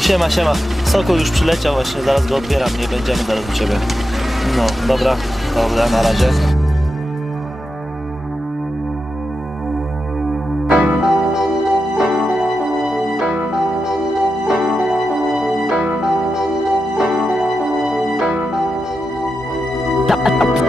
Siema, siema. Sokół już przyleciał właśnie, zaraz go odbieram, nie będziemy zaraz u ciebie. No, dobra, dobra, na razie.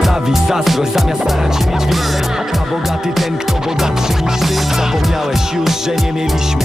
Zawi zazdrość zamiast starać się mieć więcej A bogaty ten, kto bogatszy niż ty Zapomniałeś już, że nie mieliśmy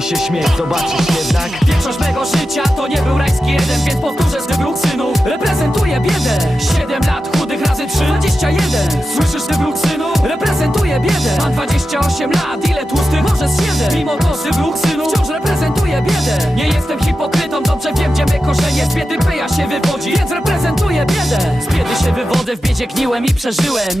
się, śmiej, zobaczysz jednak. Większość mego życia to nie był rajski jeden Więc powtórzę z synu. Reprezentuję biedę. 7 lat chudych razy 3 21 Słyszysz synu? Reprezentuję biedę. Mam 28 lat, ile tłustych może z 7 Mimo to synu Wciąż reprezentuję biedę. Nie jestem hipokrytą, dobrze wiem gdzie me korzenie. Z biedy pyja się wywodzi, więc reprezentuję biedę. Z biedy się wywodzę, w biedzie gniłem i przeżyłem.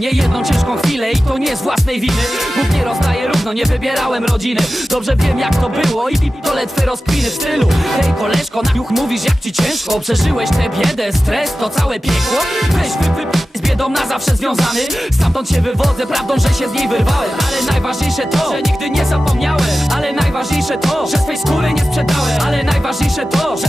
Nie jedną ciężką chwilę i to nie z własnej winy. Bóg nie rozdaje równo, nie wybierałem rodziny. Dobrze wiem jak to było i to letwe rozkminy w stylu. Hej koleżko, na juch mówisz jak ci ciężko. Przeżyłeś tę biedę, stres, to całe piekło. Weź wy, wy, z biedą na zawsze związany. Stamtąd się wywodzę, prawdą, że się z niej wyrwałem. Ale najważniejsze to, że nigdy nie zapomniałem. Ale najważniejsze to, że swej skóry nie sprzedałem. Ale najważniejsze to, że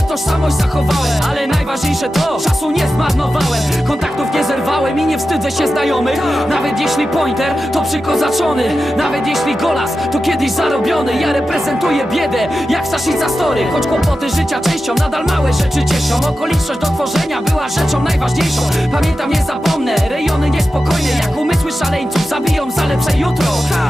tożsamość zachowałem. Ale najważniejsze to, czasu nie zmarnowałem. Kontaktów nie zerwałem i nie wstydzę się znajomych. Nawet jeśli pointer to przykozaczony. Nawet jeśli golas to kiedyś zarobiony Ja reprezentuję biedę, jak Saszica Story. Choć kłopoty życia częścią nadal małe rzeczy cieszą. Okoliczność do tworzenia była rzeczą najważniejszą. Pamiętam, nie zapomnę, rejony niespokojne. Jak umysły szaleńców zabiją za lepsze jutro.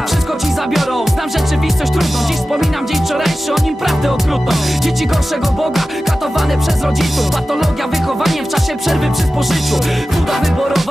Wszystko ci zabiorą, znam rzeczywistość trudną. Dziś wspominam dzień wczorajszy, o nim prawdę okrutną. Dzieci gorszego Boga, katowane przez rodziców. Patologia wychowaniem w czasie przerwy przy spożyciu. Buda wyborowa,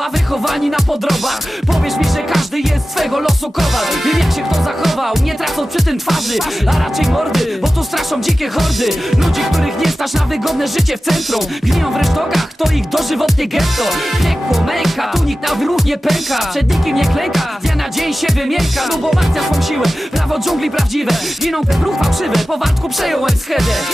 wychowani na podrobach Powiesz mi, że każdy jest swego losu kowal. Wiem jak się kto zachował, nie tracąc przy tym twarzy. A raczej mordy, bo tu straszą dzikie hordy. Ludzi, których nie stać na wygodne życie w centrum. Gniją w resztokach, to ich dożywotnie getto. Piekło, męka, tu nikt na wyruch nie pęka. Przed nikim nie klęka, dnia na dzień się wymienka Lubą akcja swą siłę, prawo dżungli prawdziwe. Giną te bruch fałszywe, po wartku przejąłem schedę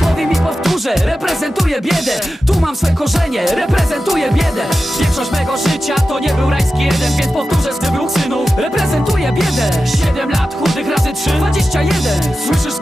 Powiem i powtórzę, reprezentuję biedę. Tu mam swe korzenie, reprezentuję biedę. Większość mego życia to nie był rajski jeden Więc powtórzę z tym ruch synu. Reprezentuję biedę. 7 lat chudych razy 3 21 Słyszysz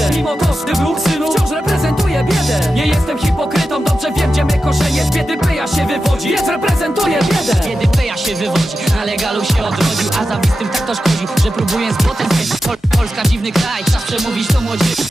7 Mimo to tym ruch synu Wciąż reprezentuję biedę. Nie jestem hipokrytą, dobrze wiem gdzie me korzenie Z biedy pyja się wywodzi, więc reprezentuję biedę. Kiedy peja się wywodzi, na legalu się odrodził A zawistym tak to szkodzi, że próbuję z błotem Pol Polska dziwny kraj, czas przemówić do młodzieży.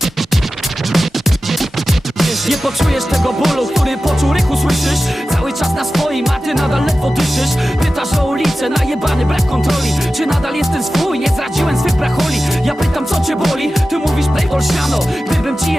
Nie poczujesz tego bólu, który poczuł rychu słyszysz. Cały czas na swoim, a ty nadal ledwo dyszysz. Pytasz o ulicę, najebany brak kontroli. Czy nadal jestem swój, nie zdradziłem swych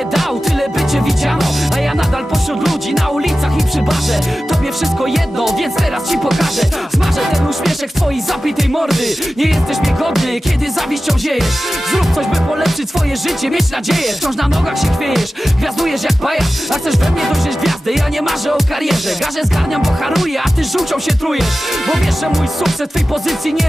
dał, tyle by cię widziano ja nadal pośród ludzi, na ulicach i przy barze. Tobie wszystko jedno, więc teraz ci pokażę. Zmarzę ten uśmieszek twojej zapitej mordy. Nie jesteś mnie godny, kiedy zawiścią ziejesz. Zrób coś, by polepszyć swoje życie, mieć nadzieję. Wciąż na nogach się chwiejesz, gwiazdujesz jak pajac. A chcesz we mnie dojrzeć gwiazdę, ja nie marzę o karierze. Garze zgarniam, bo haruję, a ty żółcią się trujesz. Bo wiesz, że mój sukces twej pozycji nie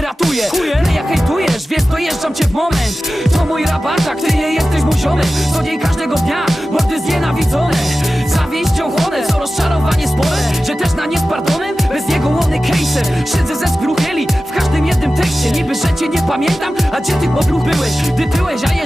ratuje. Nie jak hejtujesz, więc dojeżdżam cię w moment. To mój rabatak, ty nie jesteś mój ziomek. Co dzień każdego dnia, mordy znienawidzone Zawiścią chłonę, co rozczarowanie spore Że też na nie z pardonem, bez niego łony case'em Siedzę ze skruchieli w każdym jednym tekście Niby, że cię nie pamiętam, a gdzie ty podruch byłeś? Gdy tyłeś, a je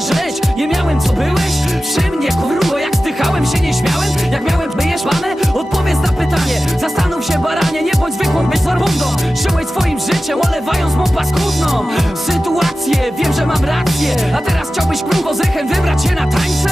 nie miałem co byłeś? Przy mnie, kurwo, jak zdychałem się nie śmiałem Jak miałem myjesz manę? Odpowiedz na pytanie Zastanów się baranie, nie bądź zwykłą bezarbundą Żyłeś swoim życiem, olewając mą paskudną Sytuację, wiem, że mam rację A teraz chciałbyś kurwo z echem wybrać się na tańce?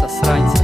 Zasrańce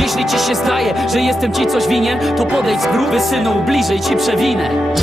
jeśli ci się zdaje, że jestem ci coś winien To podejdź z gruby synu, bliżej ci przewinę.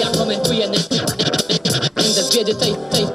Ja komentuję Będę z biedy tej, tej,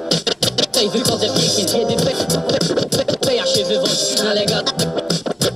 tej wychodzę pięknie Z biedy peja się wywodzi Na legal,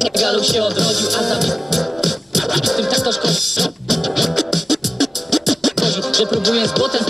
legalu się odrodził, a zawistym tak to szkodzi Że próbuję z błotem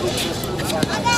Okay.